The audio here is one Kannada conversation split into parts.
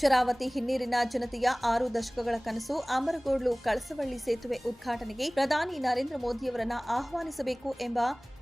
ಶರಾವತಿ ಹಿನ್ನೀರಿನ ಜನತೆಯ ಆರು ದಶಕಗಳ ಕನಸು ಅಮರಗೋಡ್ಲು ಕಳಸವಳ್ಳಿ ಸೇತುವೆ ಉದ್ಘಾಟನೆಗೆ ಪ್ರಧಾನಿ ನರೇಂದ್ರ ಮೋದಿಯವರನ್ನ ಆಹ್ವಾನಿಸಬೇಕು ಎಂಬ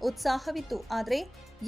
ಉತ್ಸಾಹವಿತ್ತು. ಆದರೆ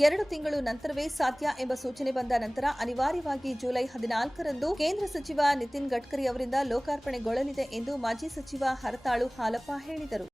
ಎರಡು ತಿಂಗಳು ನಂತರವೇ ಸಾಧ್ಯ ಎಂಬ ಸೂಚನೆ ಬಂದ ನಂತರ ಅನಿವಾರ್ಯವಾಗಿ ಜುಲೈ ಹದಿನಾಲ್ಕರಂದು ಕೇಂದ್ರ ಸಚಿವ ನಿತಿನ್ ಗಡ್ಕರಿ ಅವರಿಂದ ಲೋಕಾರ್ಪಣೆಗೊಳ್ಳಲಿದೆ ಎಂದು ಮಾಜಿ ಸಚಿವ ಹರತಾಳು ಹಾಲಪ್ಪ ಹೇಳಿದರು.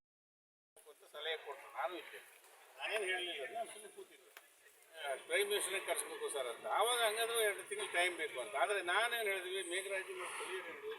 ಪ್ರೈಮ್ ಮಿನಿಸ್ಟರ್ನೇ ಕರ್ಸ್ಬೇಕು ಸರ್ ಅಂತ. ಆವಾಗ ಹಂಗಾದ್ರೆ ಎರಡು ತಿಂಗಳು ಟೈಮ್ ಬೇಕು ಅಂತ. ಆದರೆ ನಾನೇನು ಹೇಳಿದ್ವಿ, ಮೇಘರಾಜು ಹೇಳಿದ್ವಿ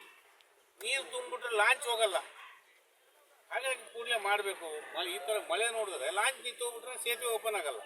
ನೀರು ತುಂಬಿಬಿಟ್ರೆ ಲಾಂಚ್ ಹೋಗಲ್ಲ. ಹಾಗಾಗಿ ಕೂಡಲೇ ಮಾಡಬೇಕು. ಈ ಥರ ಮಳೆ ನೋಡಿದ್ರೆ ಲಾಂಚ್ ನಿಂತು ಹೋಗ್ಬಿಟ್ರೆ ಸೇತುವೆ ಓಪನ್ ಆಗಲ್ಲ.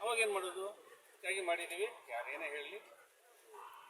ಅವಾಗ ಏನು ಮಾಡೋದು? ಹೆಚ್ಚಾಗಿ ಮಾಡಿದ್ದೀವಿ ಯಾರೇನೇ ಹೇಳಲಿ.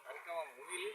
ಕಾರ್ಯಕ್ರಮ ಮುಗೀಲಿ.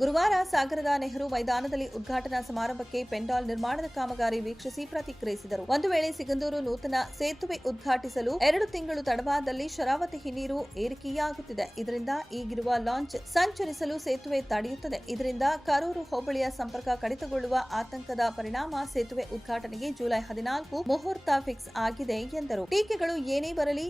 ಗುರುವಾರ ಸಾಗರದ ನೆಹರು ಮೈದಾನದಲ್ಲಿ ಉದ್ಘಾಟನಾ ಸಮಾರಂಭಕ್ಕೆ ಪೆಂಡಾಲ್ ನಿರ್ಮಾಣದ ಕಾಮಗಾರಿ ವೀಕ್ಷಿಸಿ ಪ್ರತಿಕ್ರಿಯಿಸಿದರು. ಒಂದು ವೇಳೆ ಸಿಗಂದೂರು ನೂತನ ಸೇತುವೆ ಉದ್ಘಾಟಿಸಲು ಎರಡು ತಿಂಗಳು ತಡವಾದಲ್ಲಿ ಶರಾವತಿ ಹಿನ್ನೀರು ಏರಿಕೆಯಾಗುತ್ತಿದೆ. ಇದರಿಂದ ಈಗಿರುವ ಲಾಂಚ್ ಸಂಚರಿಸಲು ಸೇತುವೆ ತಡೆಯುತ್ತದೆ. ಇದರಿಂದ ಕರೂರು ಹೋಬಳಿಯ ಸಂಪರ್ಕ ಕಡಿತಗೊಳ್ಳುವ ಆತಂಕದ ಪರಿಣಾಮ ಸೇತುವೆ ಉದ್ಘಾಟನೆಗೆ ಜುಲೈ ಹದಿನಾಲ್ಕು ಮುಹೂರ್ತ ಫಿಕ್ಸ್ ಆಗಿದೆ ಎಂದರು. ಟೀಕೆಗಳು ಏನೇ ಬರಲಿ,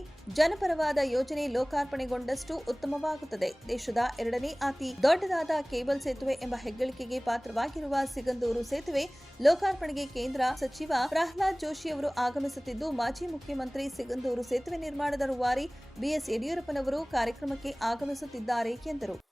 ಜನಪರವಾದ ಯೋಜನೆ ಲೋಕಾರ್ಪಣೆಗೊಂಡಷ್ಟು ಉತ್ತಮವಾಗುತ್ತದೆ. ದೇಶದ ಎರಡನೇ ಅತಿ ದೊಡ್ಡದಾದ ಕೇಬಲ್ ಸೇತುವೆ ಎಂಬ ಹೆಗ್ಗಳಿಕೆಗೆ ಪಾತ್ರವಾಗಿರುವ ಸಿಗಂದೂರು ಸೇತುವೆ ಲೋಕಾರ್ಪಣೆಗೆ ಕೇಂದ್ರ ಸಚಿವ ಪ್ರಹ್ಲಾದ್ ಜೋಶಿ ಅವರು ಆಗಮಿಸುತ್ತಿದ್ದು, ಮಾಜಿ ಮುಖ್ಯಮಂತ್ರಿ ಸಿಗಂದೂರು ಸೇತುವೆ ನಿರ್ಮಾಣದ ರೂವಾರಿ ಬಿಎಸ್ ಯಡಿಯೂರಪ್ಪನವರು ಕಾರ್ಯಕ್ರಮಕ್ಕೆ ಆಗಮಿಸುತ್ತಿದ್ದಾರೆ ಎಂದರು.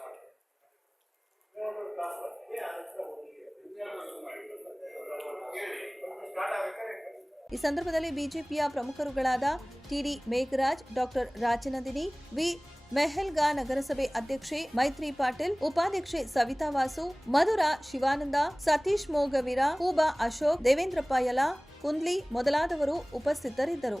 ಈ ಸಂದರ್ಭದಲ್ಲಿ ಬಿಜೆಪಿಯ ಪ್ರಮುಖರುಗಳಾದ TD Megharaj, doctor Rajanandini, V. ಮೆಹಲ್ಗಾ ನಗರಸಭೆ ಅಧ್ಯಕ್ಷೆ ಮೈತ್ರಿ ಪಾಟೀಲ್, ಉಪಾಧ್ಯಕ್ಷೆ ಸವಿತಾ ವಾಸು, ಮಧುರ ಶಿವಾನಂದ, ಸತೀಶ್ ಮೋಗವೀರ, ಹೂಬಾ ಅಶೋಕ್, ದೇವೇಂದ್ರಪ್ಪ ಯಲ, ಕುಂದ್ಲಿ ಮೊದಲಾದವರು ಉಪಸ್ಥಿತರಿದ್ದರು.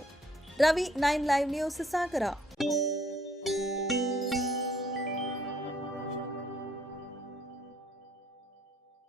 Ravi nine live news, Sagara.